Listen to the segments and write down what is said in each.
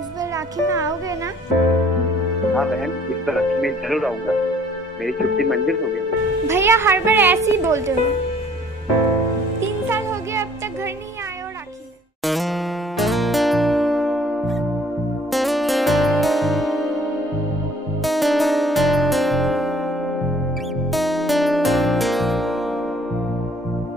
इस बार राखी में आओगे ना? हाँ बहन इस बार राखी में ज़रूर आऊँगा। मेरी छुट्टी मंजूर हो गई। भैया हर बार ऐसे ही बोलते हो।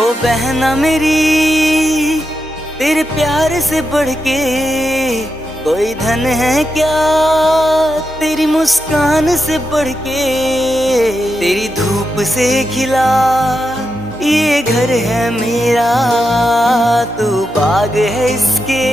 बहना मेरी, तेरे प्यार से बढ़ के कोई धन है क्या? तेरी मुस्कान से बढ़ के तेरी धूप से खिला, ये घर है मेरा, तू बाग है इसके,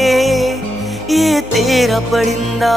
ये तेरा परिंदा।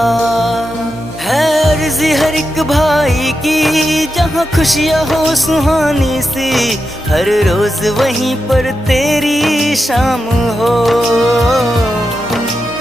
अर्जी हर एक भाई की, जहाँ खुशियाँ हो सुहानी सी। हर रोज वहीं पर तेरी शाम हो।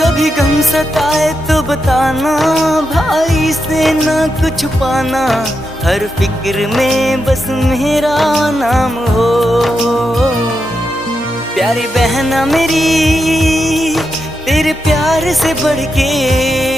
कभी गम सताए तो बताना, भाई से ना कुछ पाना। हर फ़िक्र में बस मेरा नाम हो। प्यारी बहना मेरी, तेरे प्यार से बढ़ के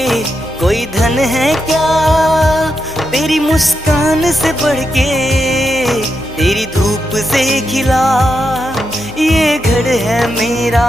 कोई धन है क्या? तेरी मुस्कान से बढ़ के तेरी धूप से खिला। ये घर है मेरा,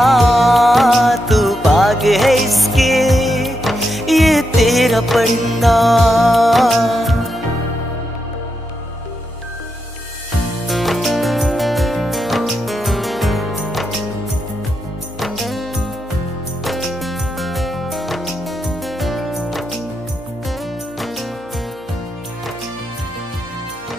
तू बाग है इसके। ये तेरा परिंदा